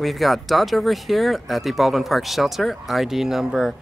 We've got Dodge over here at the Baldwin Park Shelter, ID number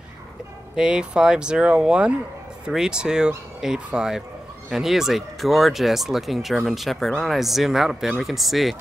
A5013285. And he is a gorgeous looking German Shepherd. Why don't I zoom out a bit we can see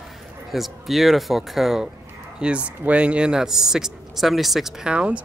his beautiful coat. He's weighing in at six, 76 pounds.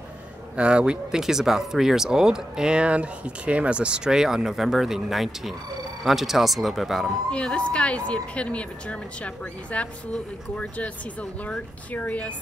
Uh, we think he's about three years old and he came as a stray on November the 19th. Why don't you tell us a little bit about him? You know, this guy is the epitome of a German Shepherd. He's absolutely gorgeous. He's alert, curious,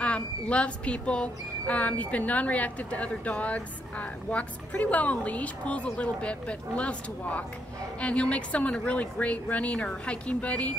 um, loves people. Um, he's been non-reactive to other dogs, uh, walks pretty well on leash, pulls a little bit, but loves to walk. And he'll make someone a really great running or hiking buddy.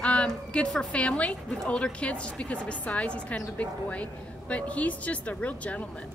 Um, good for family with older kids just because of his size. He's kind of a big boy, but he's just a real gentleman.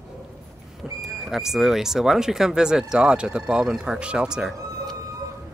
Absolutely. So why don't you come visit Dodge at the Baldwin Park Shelter?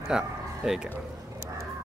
Oh, there you go.